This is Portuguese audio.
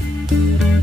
Música